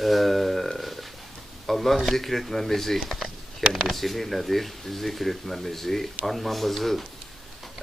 Ee, Allah zikretmemizi kendisini nedir? Zikretmemizi, anmamızı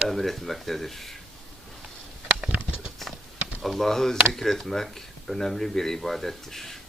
emretmektedir. Allah'ı zikretmek önemli bir ibadettir.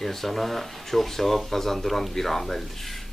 İnsana çok sevap kazandıran bir ameldir.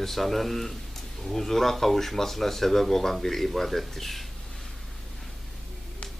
İnsanın huzura kavuşmasına sebep olan bir ibadettir.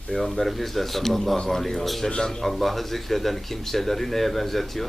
Peygamberimiz de sallallahu aleyhi ve sellem Allah'ı zikreden kimseleri neye benzetiyor?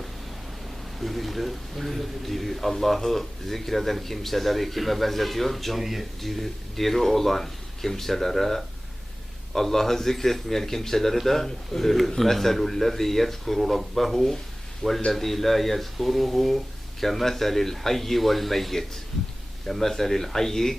Ölüyle diri, Allah'ı zikreden kimseleri kime benzetiyor? canlı, diri, Diri olan kimselere, Allah'ı zikretmeyen kimseleri de ölü. مَثَلُ الَّذ۪ي يَذْكُرُ رَبَّهُ وَالَّذ۪ي لَا يَذْكُرُهُ كَمَثَلِ الْحَيِّ وَالْمَيِّتِ كَمَثَلِ الْحَيِّ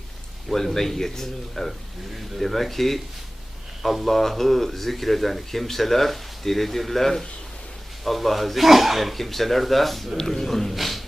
وَالْمَيِّتِ Evet. Demek ki Allah'ı zikreden kimseler diridirler. Allah'ı zikretmeyen kimseler de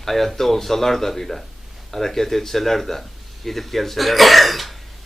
hayatta olsalar da bile, hareket etseler de, gidip gelseler de,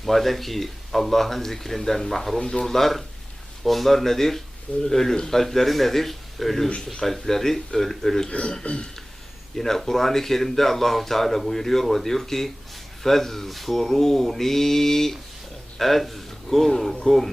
madem ki Allah'ın zikrinden mahrumdurlar, onlar nedir? Ölü. Kalpleri nedir? Ölü. Kalpleri öl- ölüdür. Yine Kur'an-ı Kerim'de Allahu Teala buyuruyor ve diyor ki فَذْكُرُونِي اَذْكُرْكُمْ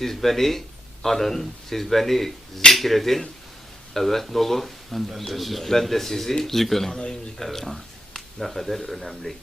siz beni anın, siz beni zikredin. Evet ne olur? Ben de siz Ben de sizi zikredin. Evet. Ne kadar önemli.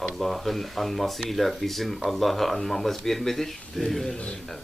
Allah'ın anmasıyla bizim Allah'ı anmamız bir midir? değil. Evet.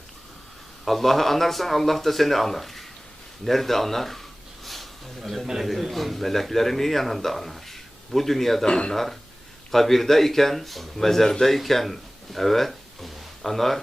Allah'ı anarsan Allah da seni anar. Nerede anar? Meleklerinin yanında anar. Bu dünyada anar. Kabirdeyken, mezardayken evet anar.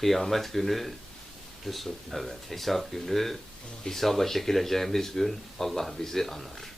Kıyamet günü Hesap. Evet, hesap günü, hesaba çekileceğimiz gün Allah bizi anar.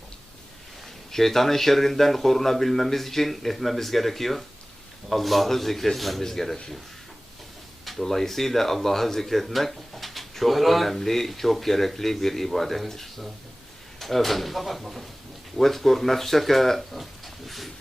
Şeytanın şerrinden korunabilmemiz için etmemiz gerekiyor. Allah'ı zikretmemiz gerekiyor. Dolayısıyla Allah'ı zikretmek çok önemli, çok gerekli bir ibadettir. Efendim. واذكر نفسك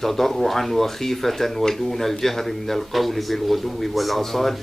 تضرعا وخيفة ودون الجهر من القول بالغدو والآصال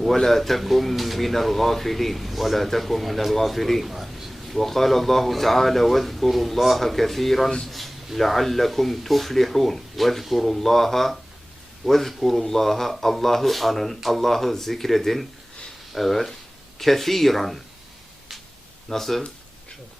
ولا تكن من الغافلين ولا تكن من الغافلين وقال الله تعالى واذكروا الله كثيرا لعلكم تفلحون واذكروا الله واذكروا الله Allah'ı anın, Allah'ı zikredin. Evet. Kethiran. Nasıl?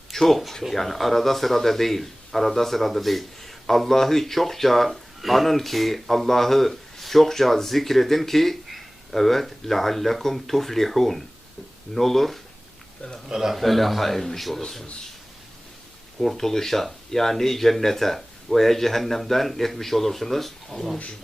Çok. Yani arada sırada değil. Arada sırada değil. Allah'ı çokça anın ki, Allah'ı çokça zikredin ki, evet, لَعَلَّكُمْ tuflihun. Ne olur? Felaha ermiş olursunuz. Kurtuluşa, yani cennete veya cehennemden etmiş olursunuz.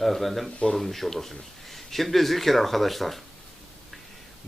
Efendim, korunmuş olursunuz. Şimdi zikir arkadaşlar.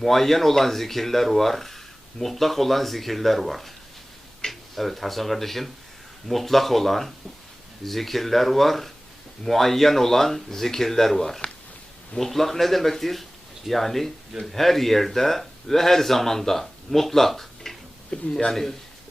Muayyen olan zikirler var. Mutlak olan zikirler var. Evet Hasan kardeşim. Mutlak olan zikirler var. Muayyen olan zikirler var. Mutlak ne demektir? Yani her yerde ve her zamanda mutlak. Yani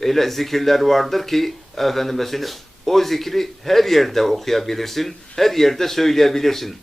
öyle zikirler vardır ki efendim mesela o zikri her yerde okuyabilirsin, her yerde söyleyebilirsin.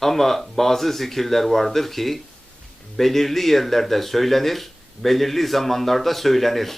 Ama bazı zikirler vardır ki belirli yerlerde söylenir, belirli zamanlarda söylenir.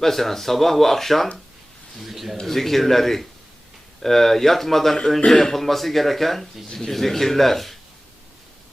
Mesela sabah ve akşam zikirleri, e, yatmadan önce yapılması gereken zikirler.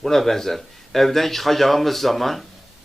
Buna benzer. Evden çıkacağımız zaman,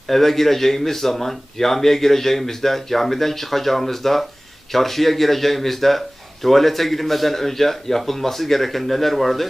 eve gireceğimiz zaman, camiye gireceğimizde, camiden çıkacağımızda, çarşıya gireceğimizde, tuvalete girmeden önce yapılması gereken neler vardır?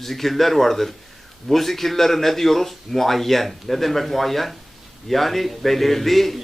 Zikirler vardır. Bu zikirleri ne diyoruz? Muayyen. Ne demek muayyen? Yani belirli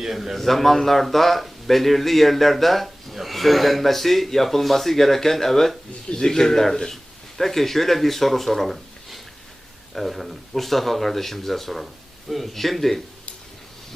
zamanlarda, belirli yerlerde söylenmesi, yapılması gereken evet zikirlerdir. Peki şöyle bir soru soralım. Efendim, Mustafa kardeşimize soralım. Buyurun. Şimdi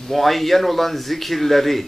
muayyen olan zikirleri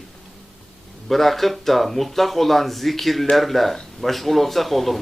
bırakıp da mutlak olan zikirlerle meşgul olsak olur mu?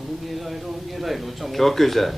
Onun yeri ayrı, onun yeri ayrı hocam. Çok güzel.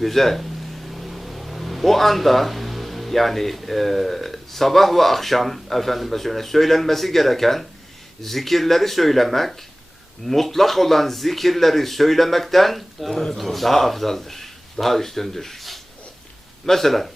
Güzel. O anda yani e, sabah ve akşam efendime söyle söylenmesi gereken zikirleri söylemek mutlak olan zikirleri söylemekten Daha daha afdaldır. Daha üstündür. Mesela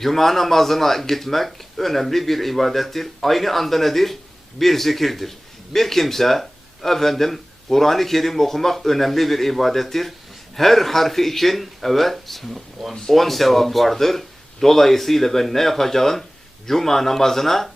Cuma namazına gitmek önemli bir ibadettir. Aynı anda nedir? Bir zikirdir. Bir kimse efendim Kur'an-ı Kerim okumak önemli bir ibadettir. Her harfi için evet 10 sevap vardır. Dolayısıyla ben ne yapacağım? Cuma namazına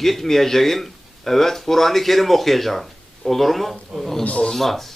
gitmeyeceğim. Evet, Kur'an-ı Kerim okuyacağım. Olur mu? Olmaz. Olmaz.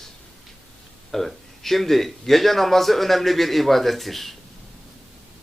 Evet. Şimdi gece namazı önemli bir ibadettir.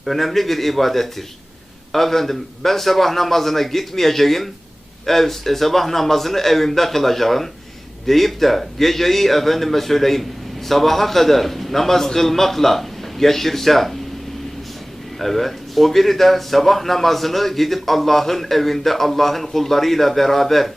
Önemli bir ibadettir. Efendim ben sabah namazına gitmeyeceğim. Ev, e, sabah namazını evimde kılacağım. Deyip de geceyi efendime söyleyeyim sabaha kadar namaz kılmakla geçirse Evet. O biri de sabah namazını gidip Allah'ın evinde Allah'ın kullarıyla beraber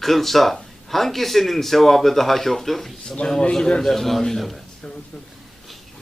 kılsa hangisinin sevabı daha çoktur?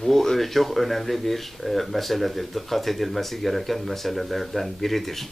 Bu e, çok önemli bir e, meseledir. Dikkat edilmesi gereken meselelerden biridir.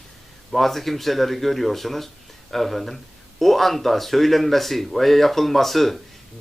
Bazı kimseleri görüyorsunuz efendim o anda söylenmesi veya yapılması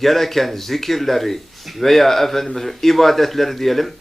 gereken zikirleri veya efendim ibadetleri diyelim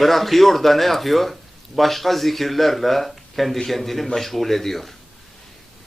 bırakıyor da ne yapıyor? Başka zikirlerle kendi kendini meşgul ediyor.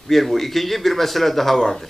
Bir bu. İkinci bir mesele daha vardır.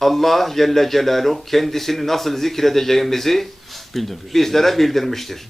Allah Celle Celaluhu kendisini nasıl zikredeceğimizi Bildirmiş. bizlere bildirmiştir.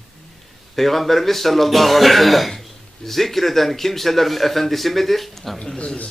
Peygamberimiz sallallahu aleyhi ve sellem zikreden kimselerin efendisi midir?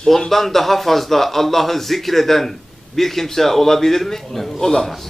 Ondan daha fazla Allah'ı zikreden bir kimse olabilir mi? Olamaz.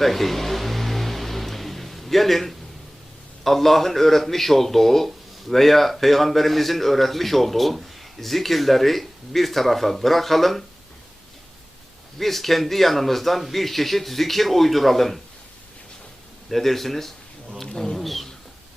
Peki. Gelin Allah'ın öğretmiş olduğu veya Peygamberimizin öğretmiş olduğu zikirleri bir tarafa bırakalım. Biz kendi yanımızdan bir çeşit zikir uyduralım. Ne dersiniz?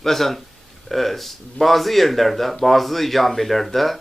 Mesela e, bazı yerlerde, bazı camilerde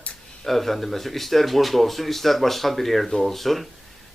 efendim mesela ister burada olsun, ister başka bir yerde olsun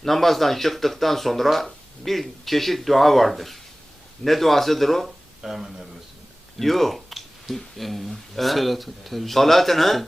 namazdan çıktıktan sonra bir çeşit dua vardır. Ne duasıdır o? Yok. Salaten ha?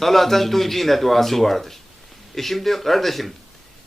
Salaten tuncine duası vardır. E şimdi kardeşim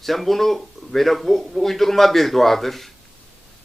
sen bunu böyle bu, bu uydurma bir duadır.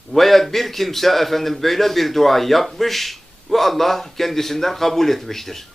Veya bir kimse efendim böyle bir dua yapmış ve Allah kendisinden kabul etmiştir.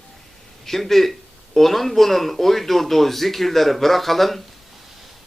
Şimdi onun bunun uydurduğu zikirleri bırakalım.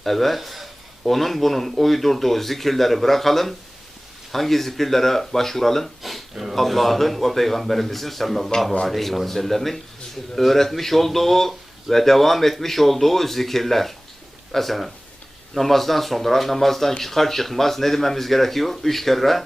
Evet. Onun bunun uydurduğu zikirleri bırakalım. Hangi zikirlere başvuralım? Allah'ın ve Peygamberimizin sallallahu aleyhi ve sellemin öğretmiş olduğu ve devam etmiş olduğu zikirler. Mesela namazdan sonra, namazdan çıkar çıkmaz ne dememiz gerekiyor? Üç kere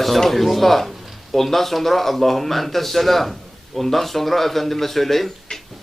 Estağfurullah. Ondan sonra Allahümme entes selam. Ondan sonra efendime söyleyeyim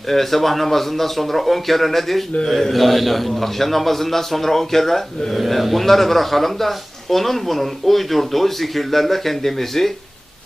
e, sabah namazından sonra on kere nedir? La ilahe illallah. Akşam namazından sonra on kere. E, bunları bırakalım da onun bunun uydurduğu zikirlerle kendimizi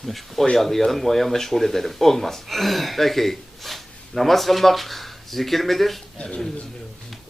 Meşgul. oyalayalım, oya meşgul edelim. Olmaz. Peki, namaz kılmak zikir midir?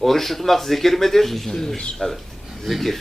Oruç tutmak zikir midir? Evet, zikir.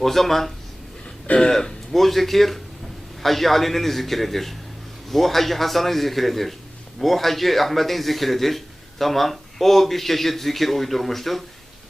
O zaman e, bu zikir Hacı Ali'nin zikridir. Bu Hacı Hasan'ın zikridir. Bu Hacı Ahmet'in zikridir. Tamam. O bir çeşit zikir uydurmuştur.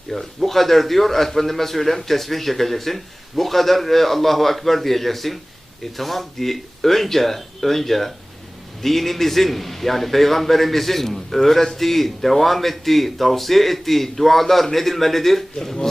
Ya, bu kadar diyor, efendime söyleyeyim, tesbih çekeceksin. Bu kadar e, Allahu Ekber diyeceksin. E tamam, di önce, önce dinimizin yani peygamberimizin öğrettiği, devam ettiği, tavsiye ettiği dualar ne edilmelidir?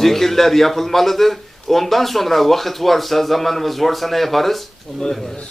Zikirler yapılmalıdır. Ondan sonra vakit varsa, zamanımız varsa ne yaparız?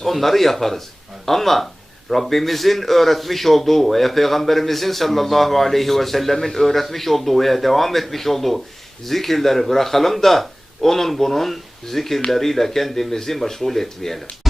Onları yaparız. Ama Rabbimizin öğretmiş olduğu veya Peygamberimizin sallallahu aleyhi ve sellemin öğretmiş olduğu veya devam etmiş olduğu zikirleri bırakalım da onun bunun zikirleriyle kendimizi meşgul etmeyelim.